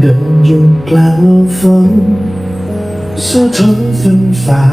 เดินอยู่กลางฝนสู้ทนฝนฝ่า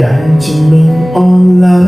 กายที่มันอ่อนล้า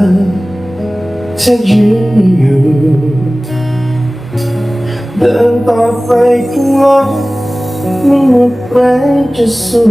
แทบยืนไม่อยู่ เดินต่อไปข้างหลังไม่หมดแรงจะสู้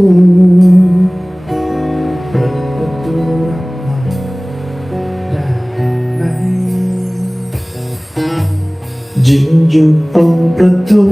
ยืนอยู่ตรงประตู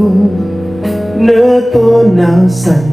เนื้อตัวหนาวสั่น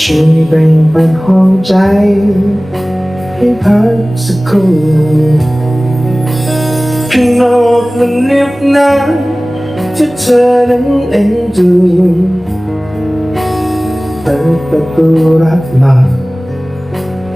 ช่วยแบ่งปันห้องใจ ให้พักสักครู่ข้างนอกมันเหน็บหนาที่เธอนั้นเอ็นดูเปิดประตูรับมา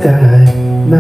ได้ไหม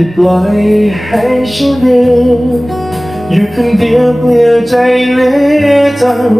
ให้ปล่อยให้ฉันเดินอยู่คนเดียวเปลี่ยวใจเลือทาง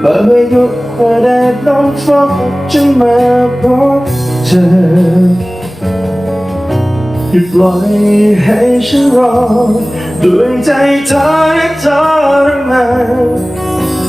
เปิดไม่หยุดพอแดดลมฟ้าจะมาพบเธออย่าปล่อยให้ฉันรอด้วยใจเธอและทรมาน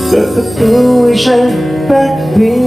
เปิดประตูให้ฉันแป๊บนี้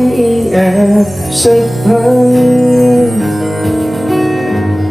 แอบสักพัก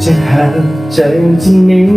จะหาใจที่นี้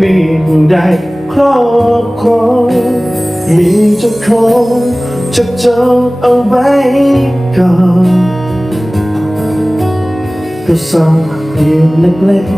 มีผู้ใดครอบครองมีเจ้าของจะจองเอาไว้ก่อนก็สองเพียงเล็ก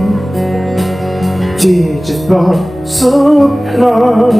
ๆที่จะบอกสุขนอน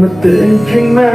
มาตื่นขึ้นมา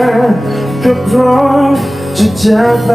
ก็พร้อมจะจากไป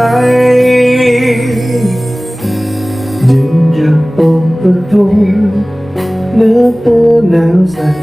หนาวสั่น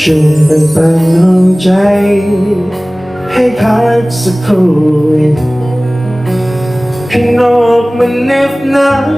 ช่วยแบ่งปันน้ำใจ ให้พักสักครู่ข้างนอกมันเน็บหนาว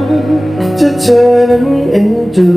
จะเธอนั้นเอ็นดู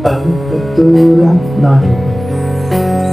เปิดประตูรับหน่อย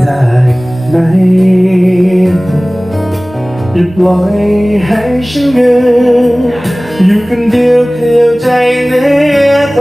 ได้ไหมอย่าปล่อยให้ฉันเดินอยู่คนเดียวเคลียวใจ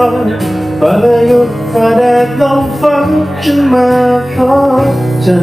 เหลือนฟ้าหยุดฟ้าแดดลมฟ้าฉันมาพบเจอ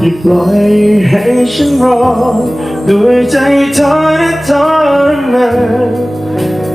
อย่าปล่อยให้ฉันรอด้วยใจทอและทรมาน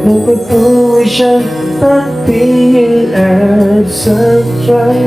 เปิดประตูให้ฉันตัดเพียงแอบสักครั้ง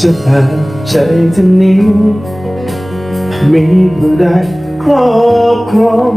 จะหาใจท่านนี้มีผู้ใด ครอบครอง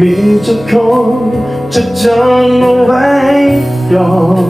มีจ้าของจะจองเอาไว้ก่อน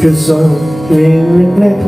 ก็ส่งเพียงเล็ก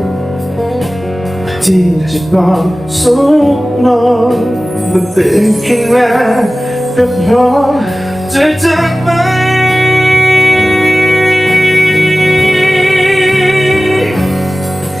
ๆที่จะบอกสุขนอนมื่อตื่นขึ้นมาก็พร้อมจะจากไป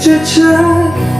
จะจาก